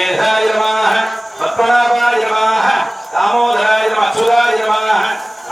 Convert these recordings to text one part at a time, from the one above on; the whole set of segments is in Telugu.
ऋषिकेशाय नमः पद्मनाभाय नमः दामोदराय नमः। अच्युताय नमः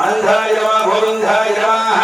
अनन्ताय नमः। गोविन्दाय नमः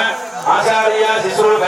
आचार्य शिशुरूप।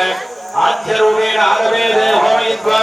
आद्यरूपेण आरभेदे होमयित्वा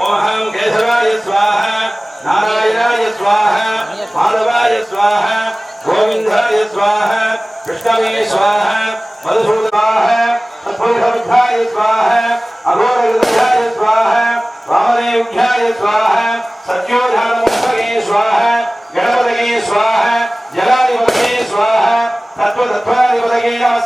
ओमहं केशवाय स्वाहा, नारायणाय स्वाहा, माधवाय स्वाहा, गोविन्दाय स्वाहा कृष्णवे स्वाहा, मधुसूदनाय अद्भुतबुद्धाय स्वाहा अघोरगुरुभ्याय स्वाहा, वामदेव्याय स्वाहा सत्योधानमुखगे स्वाहा गणपतये स्वाहा जलाधिपतये स्वाहा तत्त्वतत्त्वाधिपतये नमः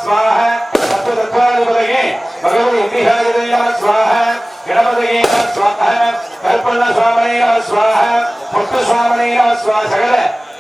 स्वाहा तत्त्वतत्त्वाधिपतये भगवति इन्द्रिहाय नमः स्वाहा गणपतये नमः स्वाहा कल्पन्नस्वामने नमः स्वाहा पुत्रस्वामने नमः स्वाहा सकल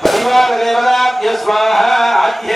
परिवारदेवताभ्य स्वाहा आद्य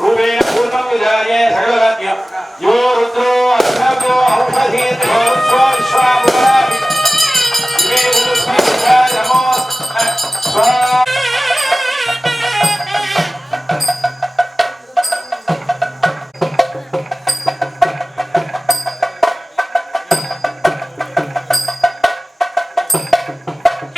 रूपेण पूर्णं विधाय सकलवाक्यं यो रुद्रो अग्नभ्यो औषधीर्भो विश्वा विश्वामुराभि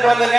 அதெல்லாம் வந்துங்க.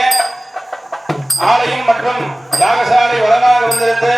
ஆலயம் மற்றும் யாகசாலை வளமாக வந்திருந்து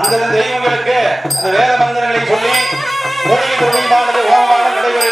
அந்த தெய்வங்களுக்கு அந்த வேத மந்திரங்களை சொல்லி மூலிகை திரவியமானது ஹோமமானது நடைபெற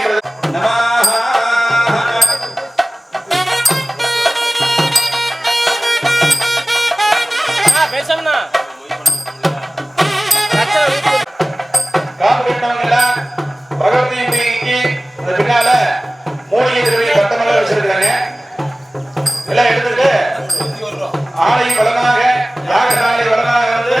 தாய் பலனாக யாக தாய் பலனாக வந்து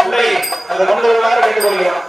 பிள்ளை அதை கொண்டு வருவார் கேட்டுக்கொள்கிறோம்.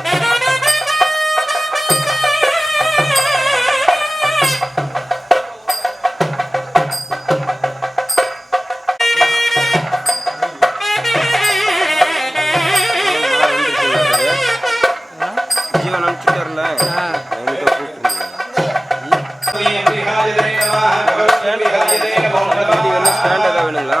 பண்ணுங்களா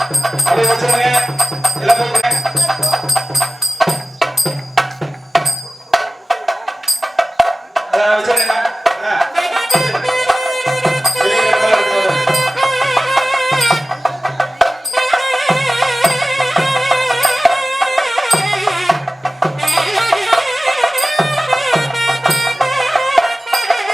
아, 네, 우리 요청해.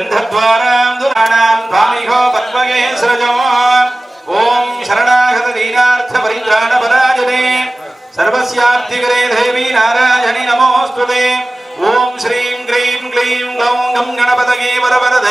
గంధద్వారాం స్వామిహో పద్మగే సృజో ఓం శరణాగత దీనార్థ పరిత్రాణ పరాజతే సర్వస్యార్థికరే దేవి నారాయణి నమోస్తుతే ఓం శ్రీం గ్రీం గ్లీం గ్లౌం గం గణపతగే వరవరద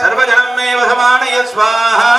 సర్వజనం మే వసమానయ స్వాహా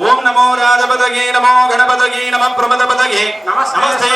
ఓం నమో రాజపదగే నమో గణపదగే నమ ప్రమదపదగే నమస్తే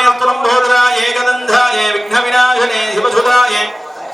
విఘ్న వినాశనే శివసుదాయ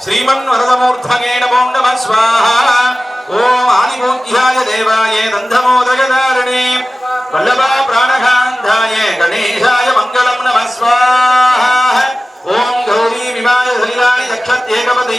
శ్రీమన్వరదమూర్ధగే నమో నమ స్వాహ. ఓం ఆదిమూర్ధ్యాయ దేవాయ దంధమోదయదారిణే వల్లభా ప్రాణకాంధాయ గణేశాయ మంగళం నమ స్వాహ. ఓం గౌరీ విమాయ శరీరాణి దక్షత్యేకపతి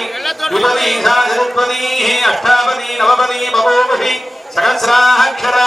విపదీశా నిరుత్పదీ అష్టాపదీ నవపదీ బహోపతి సహస్రాక్షర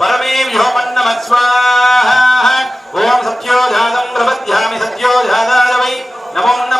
పరమే వ్యోమన్నమ స్వాహ.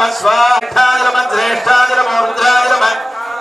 నమ స్వార్థాయ నమ శ్రేష్ఠాయ నమో రుద్రాయ నమ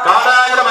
కాళాయ నమ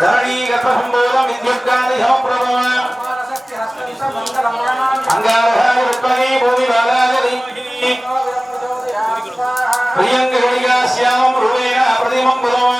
ధరణీగత సంబోధం విద్యుత్కాది సమప్రభవ అంగారహాయ విద్మహే భూమి బాలాగరి ప్రియంగ గడిగా శ్యామం రూపేణ ప్రతిమం భువమ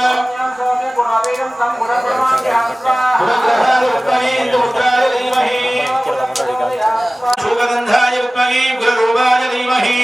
గుణగ్రహాయ విద్మహే గురూపాయ ధీమహి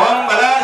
ఓం బలాయ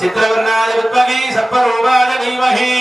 చిత్రవర్ణాది ఉత్పగి సర్వరూపాద ధీమహి.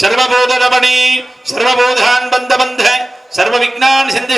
సర్వబోధ రమణి సర్వబోధాన్ బంధ బంధ సర్వ విజ్ఞాన్ సింధి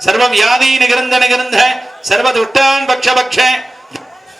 సర్వ వ్యాధి నిగరంధ నిగరంధ సర్వ దుష్టాన్ భక్ష భక్ష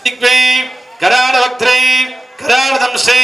దిగ్వే కరాడ వక్త్రే కరాడ దంశే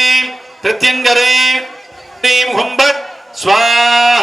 ప్రత్యంగరే శ్రీం హుంభట్ స్వాహ.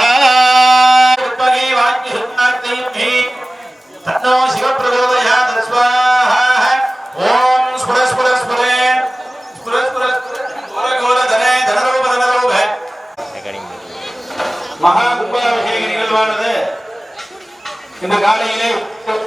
மகா கும்பாபிஷேக நிகழ்வானது. இந்த காலையிலே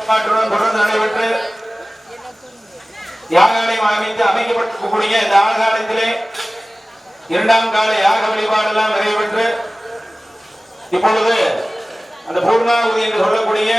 பாட்டுடன் தொடர்ந்து நடைபெற்று யாகாலயம் அமைத்து அமைக்கப்பட்டிருக்கக்கூடிய இந்த ஆகாலத்திலே இரண்டாம் கால யாக வழிபாடெல்லாம் நிறைவேற்று இப்பொழுது அந்த பூர்ணாகுதி என்று சொல்லக்கூடிய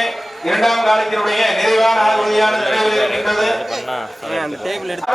இரண்டாம் காலத்தினுடைய நிறைவான ஆகுதியானது நிறைவேறுகின்றது அந்த டேபிள் எடுத்து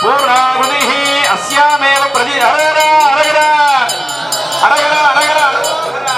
பூர்ணாகுதிஹி அஸ்யாமேவ பிரதி அரகரா அரகரா. அரகரா அரகரா அரகரா.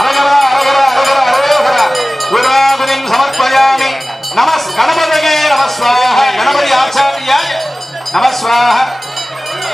அரகரா அரகரா அரகரா பூர்ணாகுதிம் சமர்ப்பயாமி. நமஸ் கணபதகே நமஸ்வாஹ கணபதி ஆச்சாரியாய நமஸ்வாஹ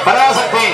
பராசக்தி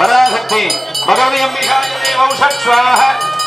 பராசக்தி. பகவதி அம்பிகாய வம்சஸ்வாஹ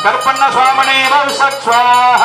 கற்பண்ண சுவாமனே வம்சஸ்வாஹ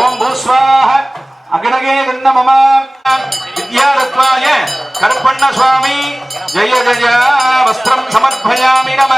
ஓம் பூஸ்வாஹ அகடகே தன்ன மமாம் கல்யாணத்வாய கருப்பண்ண சுவாமி ஜெய ஜய வஸ்திரம் சமர்ப்பயாமி நம.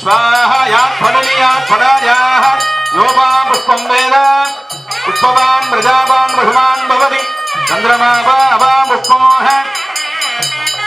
ஸ்வாஹயாத் படலியாத் படாயாஹ யோபாம் புஷ்பம் வேத. புஷ்பவான் பிரஜாவான் பகுவான் பவதி. சந்திரமாபா அவாம் புஷ்பமோக.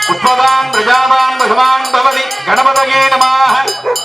புஷ்பவான் பிரஜாவான் பகுவான் பவதி. கணபதயே நமாக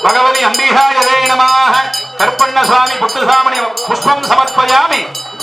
பகவதி அம்பிகாயதே நமாக கருப்பண்ண சுவாமி புத்துசாமணி புஷ்பம் சமர்ப்பயாமி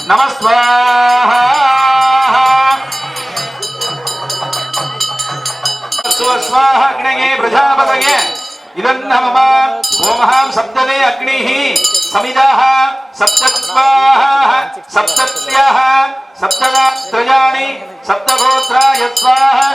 நமஸ்வாஹா स्वाहा अग्नये प्रजापतये इदन्नमम ओमहां सप्तदे अग्निः समिदाः सप्तत्वाः सप्तत्याः सप्तदात्रयाणि सप्तगोत्राय स्वाहा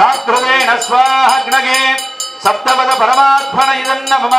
रात्रुदेण स्वाहाग्नगे सप्तपद परमात्मन इदन्नमम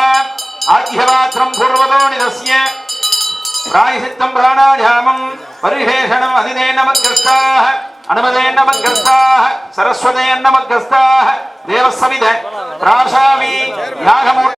आद्यपात्रं पूर्वतोणिदस्य प्रायसिद्धं प्राणायामं परिशेषणम् अधिनेन मध्यस्थाः अनुमदेन मध्यस्थाः सरस्वतेन मध्यस्थाः ప్రాణాయామం పరిశేషణం అధిదేన్నమద్గ్రస్తాః